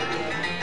That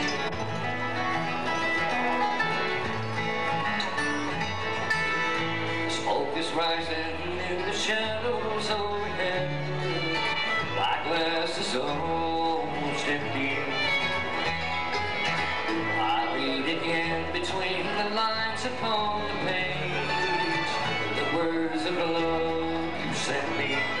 sent me.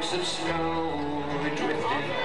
Flakes of snow are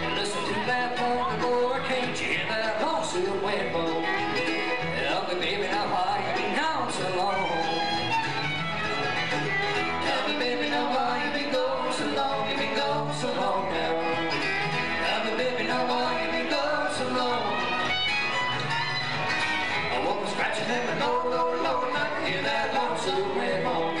no, no, no, not in that lonesome way home.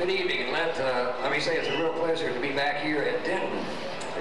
good evening, and let, uh, let me say it's a real pleasure to be back here at Denton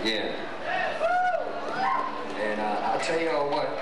again. And uh, I'll tell you all what,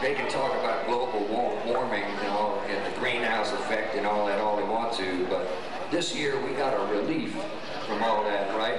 they can talk about global warming and all, and the greenhouse effect and all that all they want to, but this year we got a relief from all that, right?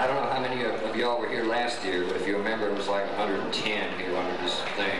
I don't know how many of, of y'all were here last year, but if you remember, it was like 110 here under this thing.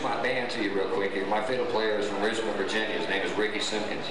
introduce my band to you real quick here. My fiddle player is from Richmond, Virginia. His name is Rickie Simpkins.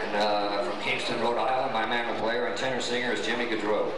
And uh, from Kingston, Rhode Island, my mandolin player and tenor singer is Jimmy Gaudreau.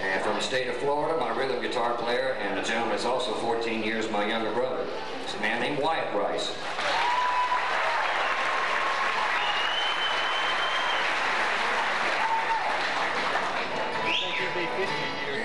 And from the state of Florida, my rhythm guitar player and a gentleman that's also 14 years my younger brother, a man named Wyatt Rice.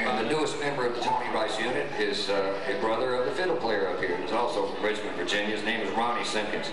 And the newest member of the Tony Rice unit is uh, a brother of the fiddle player up here, who's also from Richmond, Virginia. His name is Ronnie Simpkins.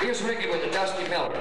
Here's Rickie with the Dusty Miller.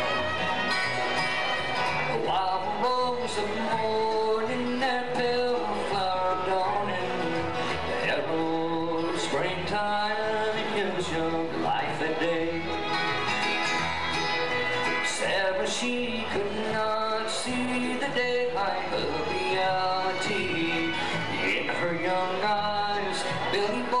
Billy Boy.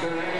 Oscar.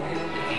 Thank you.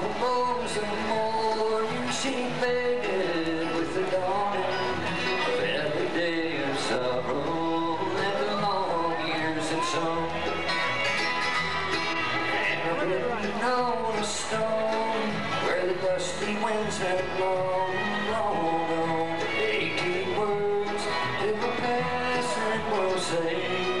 If a passing will say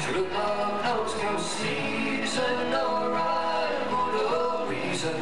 true love knows no season, no rhyme no reason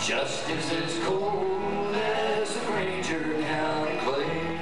Justice is cold as a Ranger County clay.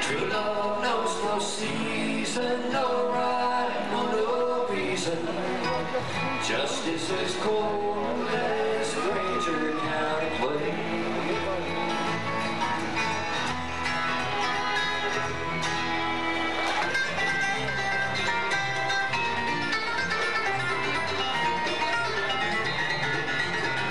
True love knows no season, no rhyme, no reason Justice is cold as a Ranger County clay.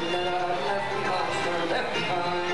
that I left behind, left behind.